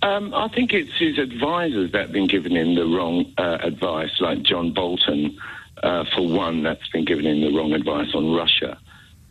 Um, I think it's his advisors that have been giving him the wrong uh, advice, like John Bolton, uh, for one, that's been giving him the wrong advice on Russia.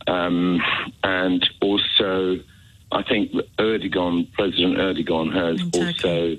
Um, and also, I think Erdogan, President Erdogan, has also,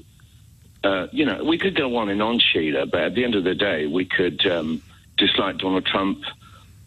uh, you know, we could go on and on, Shelagh, but at the end of the day, we could um, dislike Donald Trump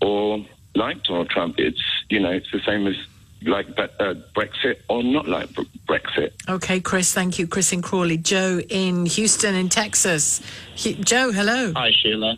or like Donald Trump. It's, you know, it's the same as like uh, Brexit or not like Brexit. Okay, Chris, thank you. Chris in Crawley. Joe in Houston, in Texas. Hu- Joe, hello. Hi, Shelagh.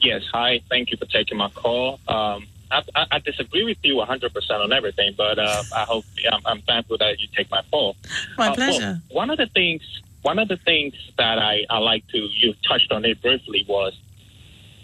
Yes, hi. Thank you for taking my call. Um, I, I, I disagree with you 100% on everything, but uh, I hope I'm, I'm thankful that you take my call. My Uh, well, pleasure. one of the things, one of the things that I, I like to you touched on it briefly was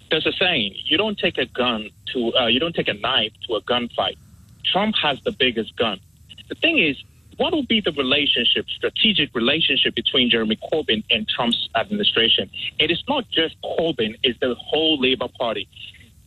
there's a saying: you don't take a gun to, uh, you don't take a knife to a gunfight. Trump has the biggest gun. The thing is, what will be the relationship, strategic relationship between Jeremy Corbyn and Trump's administration? It is not just Corbyn; it's the whole Labour Party.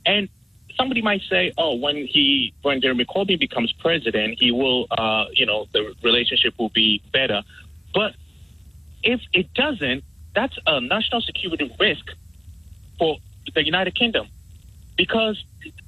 And somebody might say, "Oh, when he, when Jeremy Corbyn becomes president, he will, uh, you know, the relationship will be better." But if it doesn't, that's a national security risk for the United Kingdom because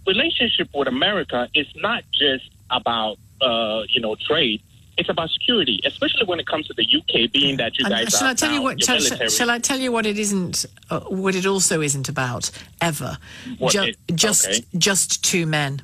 relationship with America is not just about uh, you know trade. it's about security, especially when it comes to the UK, being that you And guys shall are I tell you what? Shall, shall I tell you what it isn't? Uh, what it also isn't about ever? What Ju- it- just just two men.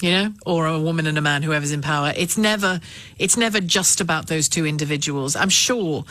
You know, or a woman and a man, whoever's in power. It's never it's never just about those two individuals. I'm sure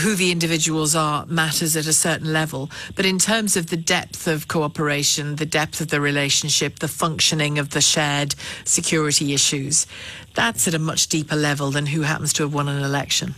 who the individuals are matters at a certain level, but in terms of the depth of cooperation, the depth of the relationship, the functioning of the shared security issues, that's at a much deeper level than who happens to have won an election.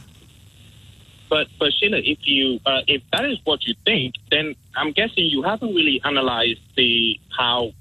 But but Shelagh, if you uh, if that is what you think, then I'm guessing you haven't really analyzed the how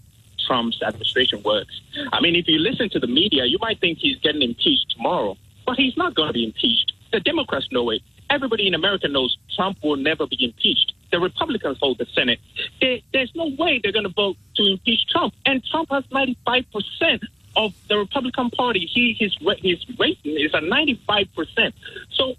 Trump's administration works. I mean, if you listen to the media, you might think he's getting impeached tomorrow, but he's not going to be impeached. The Democrats know it. Everybody in America knows Trump will never be impeached. The Republicans hold the Senate. There, there's no way they're going to vote to impeach Trump. And Trump has 95 percent of the Republican Party. He his his rating is at 95 percent. So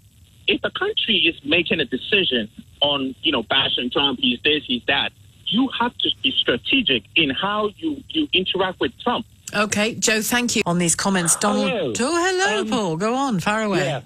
if the country is making a decision on, you know, bashing Trump, he's this, he's that, you have to be strategic in how you, you interact with Trump. Okay, Joe, thank you on these comments. Donald. Hello. Oh, hello, Um, Paul. Go on, far away. yeah.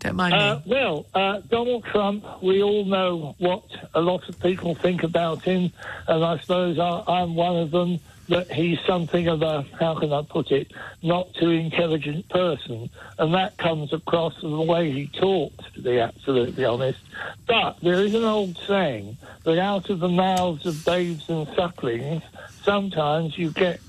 Don't mind Uh, me. well, uh, Donald Trump, we all know what a lot of people think about him, and I suppose I, I'm one of them, that he's something of a, how can I put it, not too intelligent person. And that comes across in the way he talks, to be absolutely honest. But there is an old saying that out of the mouths of babes and sucklings, sometimes you get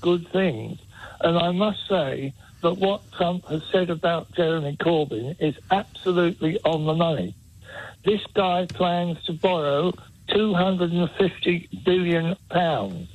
good things. And I must say that what Trump has said about Jeremy Corbyn is absolutely on the money. This guy plans to borrow 250 billion pounds.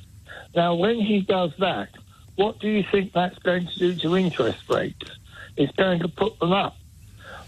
Now, when he does that, what do you think that's going to do to interest rates? It's going to put them up.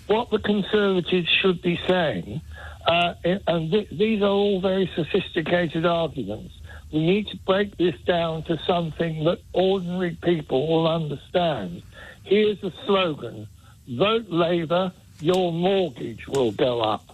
What the Conservatives should be saying, uh, and th- these are all very sophisticated arguments, we need to break this down to something that ordinary people will understand. Here's a slogan Vote Labour, your mortgage will go up.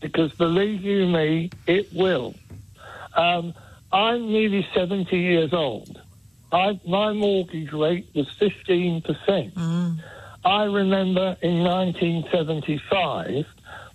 Because believe you me, it will. Um, I'm nearly 70 years old. I, my mortgage rate was 15%. I remember in 1975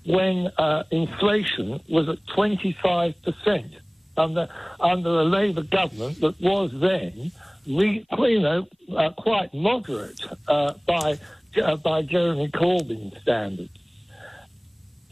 when uh, inflation was at 25% under, under a Labour government that was then, re, you know, uh, quite moderate uh, by, uh, by Jeremy Corbyn standards.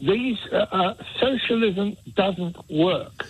These uh, uh, socialism doesn't work.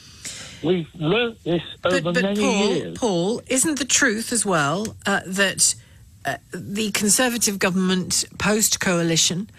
We've learnt this over But, but many Paul, years. Paul, isn't the truth as well uh, that uh, the Conservative government post coalition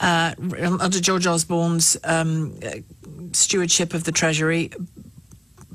uh, under George Osborne's um, uh, stewardship of the Treasury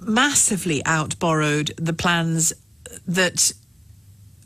massively outborrowed the plans that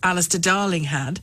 Alistair Darling had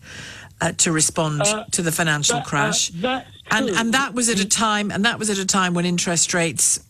uh, to respond Uh, to the financial that- uh, crash. that's and and that was at a time and that was at a time when interest rates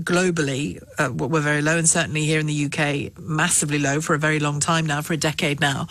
globally uh, were very low and certainly here in the UK massively low for a very long time now for a decade now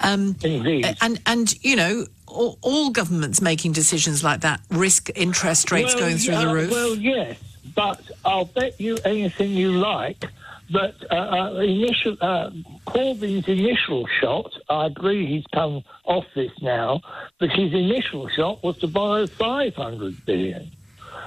um, and and you know all, all governments making decisions like that risk interest rates Well, going through the uh, roof Well, yes, but I'll bet you anything you like that uh, uh, initial uh, Corbyn's initial shot. I agree he's come off this now, but his initial shot was to borrow 500 billion.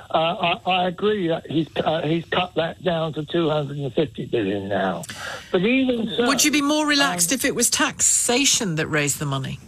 Uh, I, I agree that he's uh, he's cut that down to 250 billion now. But even so, would you be more um, relaxed if it was taxation that raised the money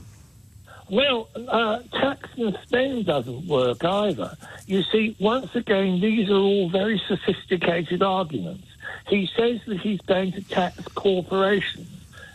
Well, uh, tax and spend doesn't work either. You see, once again, these are all very sophisticated arguments. He says that he's going to tax corporations.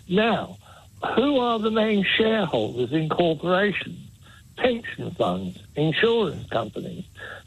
Now, who are the main shareholders in corporations? Pension funds, insurance companies.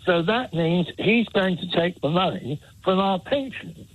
So that means he's going to take the money from our pensions.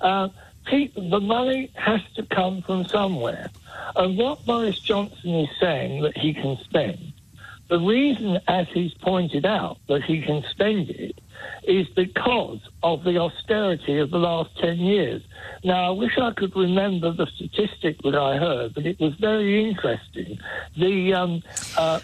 Uh, the money has to come from somewhere. And what Boris Johnson is saying that he can spend, the reason, as he's pointed out, that he can spend it is because of the austerity of the last 10 years. Now, I wish I could remember the statistic that I heard, but it was very interesting. The um, uh,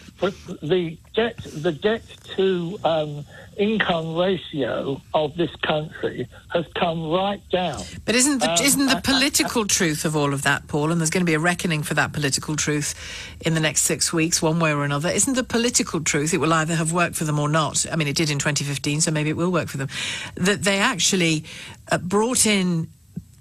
the debt the debt to um, income ratio of this country has come right down. But isn't the, Um, isn't the political truth of all of that, Paul, and there's going to be a reckoning for that political truth in the next six weeks, one way or another, isn't the political truth, it will either have worked for them or not, I mean, it did in 2015, so maybe it will work for them, that they actually uh, brought in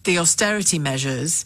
the austerity measures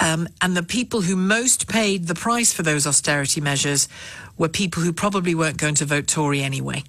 um, and the people who most paid the price for those austerity measures were people who probably weren't going to vote Tory anyway,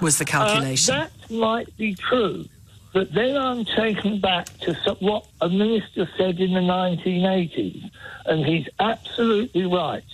was the calculation. Uh, that might be true, but then I'm taken back to what a minister said in the 1980s, and he's absolutely right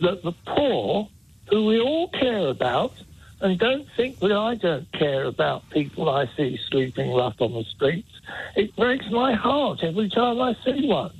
that the poor, who we all care about, and don't think that I don't care about people I see sleeping rough on the streets. It breaks my heart every time I see one.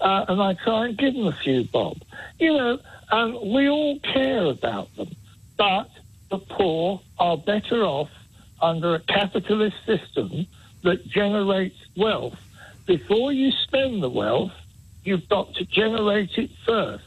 Uh, and I try and give them a few bob. You know, um, we all care about them, but the poor are better off under a capitalist system that generates wealth. Before you spend the wealth, you've got to generate it first.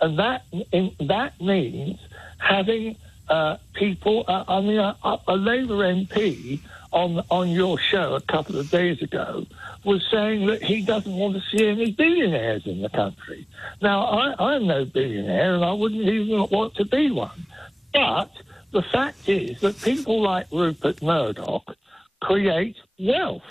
And that, in, that means having uh, people, uh, I mean, a, a Labour MP on, on your show a couple of days ago was saying that he doesn't want to see any billionaires in the country. Now, I, I'm no billionaire and I wouldn't even want to be one. But the fact is that people like Rupert Murdoch create wealth.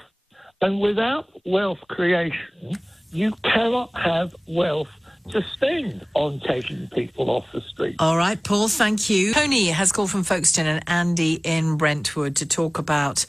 And without wealth creation, you cannot have wealth to spend on taking people off the street. All right, Paul, thank you. Tony has called from Folkestone and Andy in Brentwood to talk about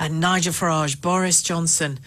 uh, Nigel Farage, Boris Johnson.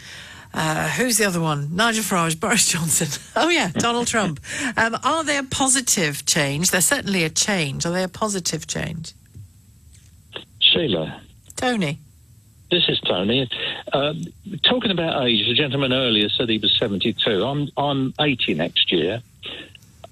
Uh, who's the other one? Nigel Farage, Boris Johnson. Oh, yeah, Donald Trump. Um, are they a positive change? They're certainly a change. Are they a positive change? Shelagh, Tony. this is Tony. Um, talking about age, the gentleman earlier said he was 72. I'm I'm 80 next year.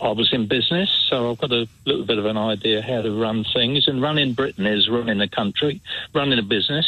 I was in business, so I've got a little bit of an idea how to run things. And running Britain is running a country, running a business.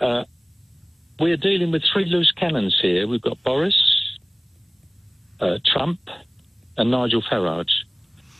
Uh, we're dealing with three loose cannons here. We've got Boris, uh, Trump, and Nigel Farage.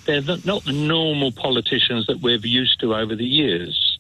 They're the, not the normal politicians that we've used to over the years.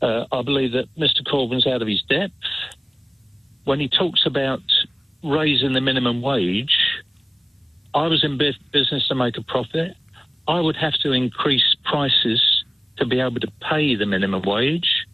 Uh, I believe that Mr. Corbyn's out of his depth. When he talks about raising the minimum wage, I was in business to make a profit. I would have to increase prices to be able to pay the minimum wage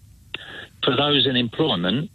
for those in employment.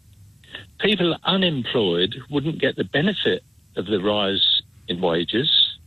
People unemployed wouldn't get the benefit of the rise in wages.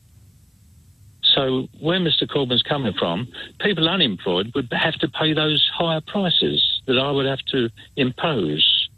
So where Mr Corbyn's coming from, people unemployed would have to pay those higher prices that I would have to impose.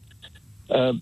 Uh,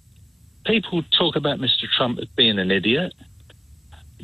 people talk about Mr Trump as being an idiot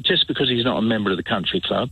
just because he's not a member of the country club.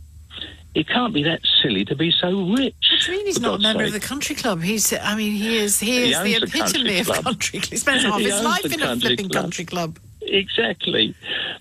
He can't be that silly to be so rich. What do you mean he's not a member sake. of the country club? He's, I mean, he is, he He is the epitome of club. country club. He spends half He his life in a country flipping club. country club. Exactly.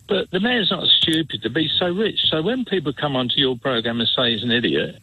But the mayor's not stupid to be so rich. So when people come onto your program and say he's an idiot,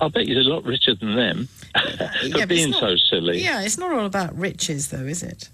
I'll bet he's a lot richer than them for Yeah, being not- so silly. Yeah, it's not all about riches, though, is it?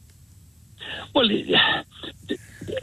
Well, it,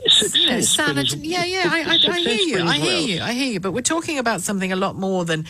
success You know, sanity. brings- Yeah, yeah, I, I, I hear you. I hear wealth. you. I hear you. But we're talking about something a lot more than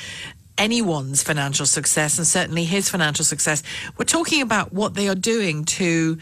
anyone's financial success, and certainly his financial success. We're talking about what they are doing to.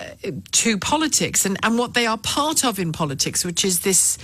Uh, to politics and, and what they are part of in politics, which is this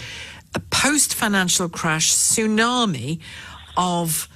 post financial crash tsunami of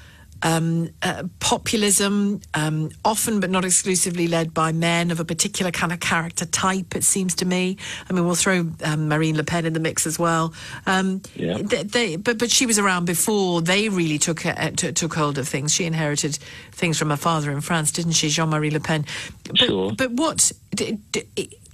um, uh, populism, um, often but not exclusively led by men of a particular kind of character type, it seems to me. I mean, we'll throw um, Marine Le Pen in the mix as well. Um, Yeah. they, they, but, but she was around before they really took, uh, t- took hold of things. She inherited things from her father in France, didn't she, Jean Marie Le Pen? But, Sure. but what, d- d-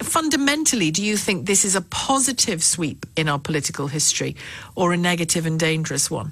fundamentally, do you think this is a positive sweep in our political history or a negative and dangerous one?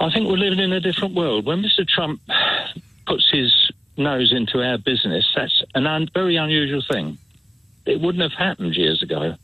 I think we're living in a different world. When Mr. Trump puts his nose into our business, that's a un- very unusual thing. It wouldn't have happened years ago.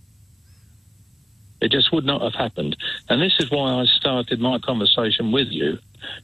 It just would not have happened. And this is why I started my conversation with you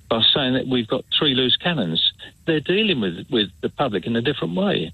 by saying that we've got three loose cannons. they're dealing with with the public in a different way.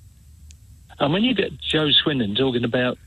And when you get Jo Swinson talking about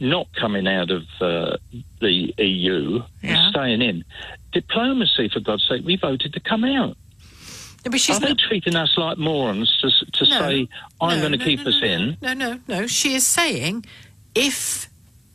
not coming out of uh, the EU and staying in, diplomacy for God's sake, we voted to come out. No, but she's Are they treating us like morons to, to No. say, I'm No, going to no, keep us in? No, no, no. She is saying if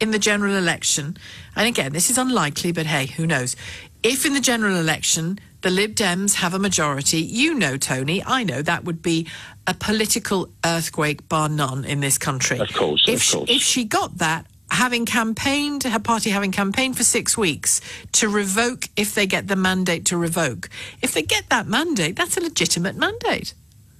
in the general election, and again, this is unlikely, but hey, who knows? If in the general election the Lib Dems have a majority, you know, Tony, I know that would be a political earthquake bar none in this country. Of course, if of she, course. if she got that, having campaigned, her party having campaigned for six weeks to revoke if they get the mandate to revoke, if they get that mandate, that's a legitimate mandate.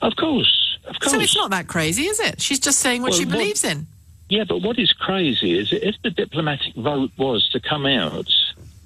Of course, of course. So it's not that crazy, is it? She's just saying what Well, she what- believes in. Yeah, but what is crazy is if the diplomatic vote was to come out,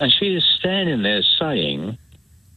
and she is standing there saying,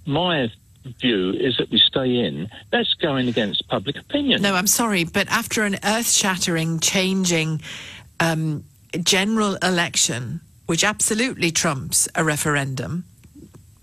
"My view is that we stay in," that's going against public opinion. No, I'm sorry, but after an earth-shattering, changing um, general election, which absolutely trumps a referendum,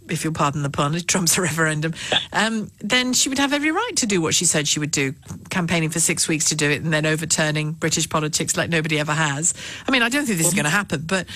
if you'll pardon the pun, it trumps a referendum, um, then she would have every right to do what she said she would do, campaigning for six weeks to do it and then overturning British politics like nobody ever has. I mean, I don't think this is going to happen, but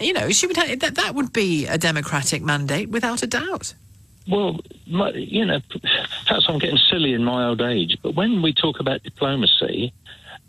you know, she would ha- that that would be a democratic mandate without a doubt. Well, my, you know, perhaps I'm getting silly in my old age, but when we talk about diplomacy,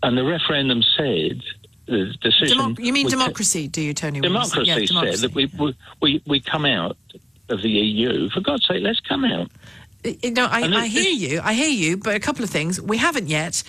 and the referendum said the decision. Demo- you mean democracy, do you, Tony? democracy yeah, democracy. said that we, we we we come out of the EU. For God's sake, let's come out. You know, I, I hear you. I hear you. But a couple of things. We haven't yet.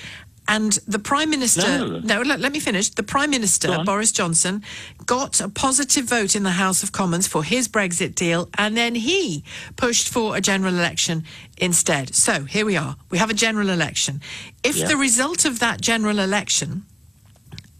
And the Prime Minister. No. let, let me finish. The Prime Minister, Boris Johnson, got a positive vote in the House of Commons for his Brexit deal. And then he pushed for a general election instead. So here we are. We have a general election. If Yeah. the result of that general election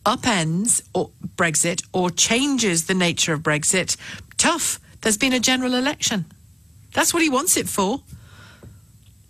upends or Brexit or changes the nature of Brexit, tough. There's been a general election. That's what he wants it for.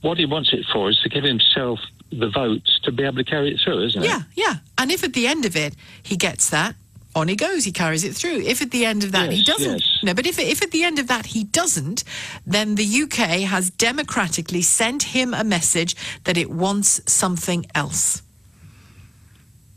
What he wants it for is to give himself the votes to be able to carry it through, isn't it? Yeah, yeah. And if at the end of it he gets that, on he goes. He carries it through. If at the end of that he doesn't, yes. no. But if if at the end of that he doesn't, then the UK has democratically sent him a message that it wants something else.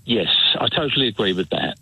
Yes, I totally agree with that.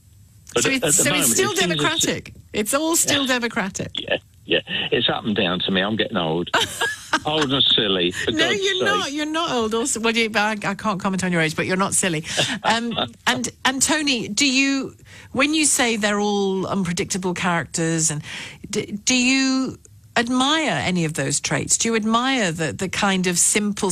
But so it's, so moment, it's still it democratic. It's all still democratic. Yeah, yeah. It's up and down to me. I'm getting old. old and silly. No, God's you're sake. not. You're not old. Also, well, you, I, I can't comment on your age, but you're not silly. Um, and and Tony, do you when you say they're all unpredictable characters, and do, do you admire any of those traits? Do you admire the the kind of simple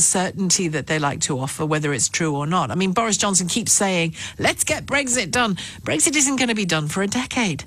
certainty that they like to offer, whether it's true or not? I mean, Boris Johnson keeps saying, "Let's get Brexit done." Brexit isn't going to be done for a decade.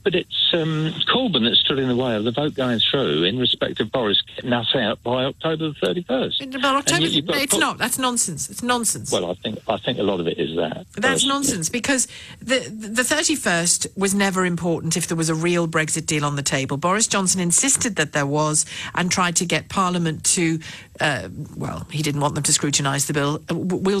But it's um, Corbyn that stood in the way of the vote going through in respect of Boris getting us out by October the 31st. Well, October, you- you've got no, it's Cor- not. That's nonsense. It's nonsense. Well, I think I think a lot of it is that. That's personally. nonsense because the the thirty first was never important if there was a real Brexit deal on the table. Boris Johnson insisted that there was and tried to get Parliament to. Uh, well, he didn't want them to scrutinise the bill. Uh, We'll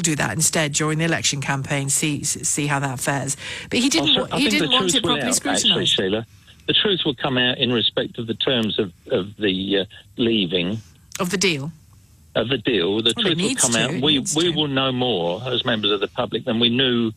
do that instead during the election campaign. See see how that fares. But he didn't. Also, he didn't want it properly scrutinised. Shelagh, the truth will come out in respect of the terms of of the uh, leaving Of the deal. of the deal. The Well, truth will come to, out. it We we will know more as members of the public than we knew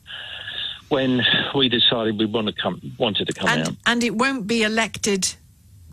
when we decided we want to come wanted to come out. And and it won't be elected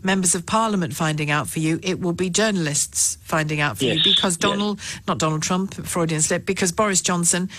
members of parliament finding out for you. It will be journalists finding out for Yes, you because Donald, not Donald Trump, Freudian slip, because Boris Johnson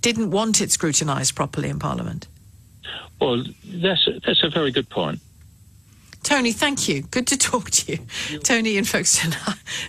didn't want it scrutinised properly in parliament. Well, that's a, that's a very good point. Tony, thank you. Good to talk to you. Tony in Folkestone,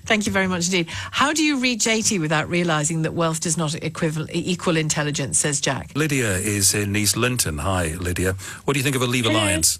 thank you very much indeed. How do you reach 80 without realising that wealth does not equival, equal intelligence, says Jack? Lydia is in East Linton. Hi, Lydia. What do you think of a Leave Alliance?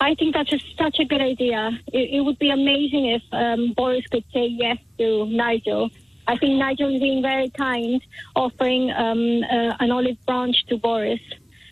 I think that's a, such a good idea. It, it would be amazing if um, Boris could say yes to Nigel. I think Nigel is being very kind, offering um, uh, an olive branch to Boris.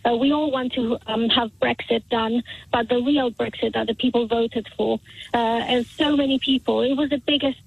Uh, we all want to um, have Brexit done, but the real Brexit that the people voted for, uh, and so many people, it was the biggest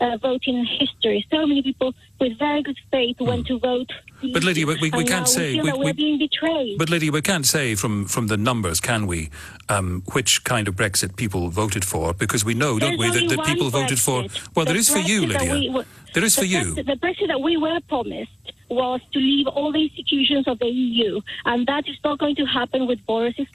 uh, vote in history. So many people with very good faith went to vote. Hmm. But Lydia, we, we, we can't say. we, we, we're being betrayed. But Lydia, we can't say from, from the numbers, can we, um, which kind of Brexit people voted for? Because we know, don't we, that, that people one voted for. Well, The there is for you, Lydia. there is for you. The Brexit that we were promised was to leave all the institutions of the EU, and that is not going to happen with Boris's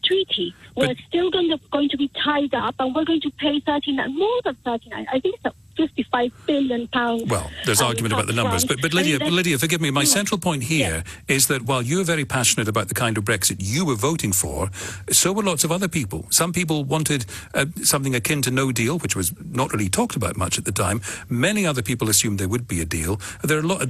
treaty. We're still going to, going to be tied up, and we're going to pay 39, more than 39, I think it's 55 billion pounds. Well, there's um, argument about the numbers, but, but Lydia, Lydia, forgive me. My central point here is that while you're very passionate about the kind of Brexit you were voting for, so were lots of other people. Some people wanted uh, something akin to no deal, which was not really talked about much at the time. Many other people assumed there would be a deal. There are a lot.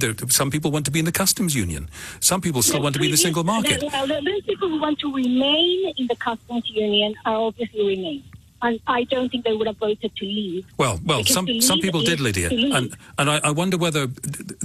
There, some people want to be in the customs union. Some people still The want to be in the single market. the- well, the- those people who want to remain in the customs union are obviously remain. And I don't think they would have voted to leave. Well, well, Because some some people did, Lydia, and and I, I wonder whether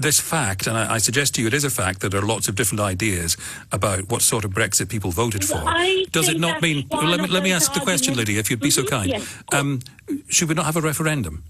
this fact, and I, I suggest to you it is a fact that there are lots of different ideas about what sort of Brexit people voted for. I Does it not mean? one let me let me ask the question, Lydia, if you'd be so Mhm, kind. yes. Um, should we not have a referendum?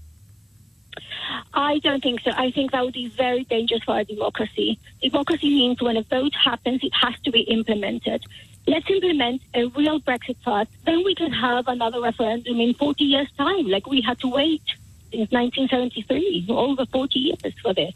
I don't think so. I think that would be very dangerous for our democracy. Democracy means when a vote happens, it has to be implemented let's implement a real Brexit first. Then we can have another referendum in 40 years' time. Like we had to wait since 1973, over 40 years for this.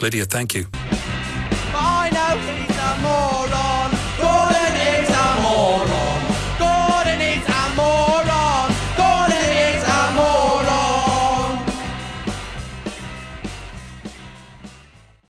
Lydia, thank you. I know he's a moron. Gordon is a moron.